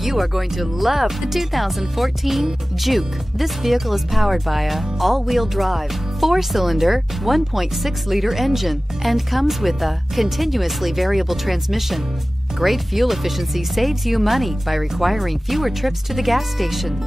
You are going to love the 2014 Juke. This vehicle is powered by a all-wheel drive, four-cylinder, 1.6-liter engine and comes with a continuously variable transmission. Great fuel efficiency saves you money by requiring fewer trips to the gas station.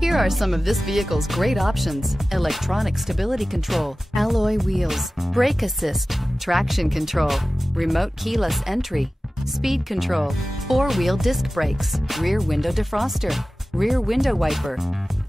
Here are some of this vehicle's great options. Electronic stability control, alloy wheels, brake assist, traction control, remote keyless entry, speed control, four-wheel disc brakes, rear window defroster, rear window wiper.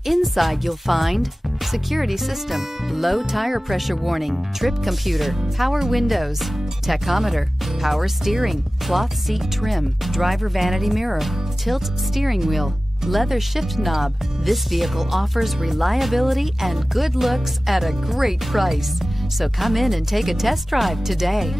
Inside you'll find security system, low tire pressure warning, trip computer, power windows, tachometer, power steering, cloth seat trim, driver vanity mirror, tilt steering wheel, leather shift knob. This vehicle offers reliability and good looks at a great price. So come in and take a test drive today.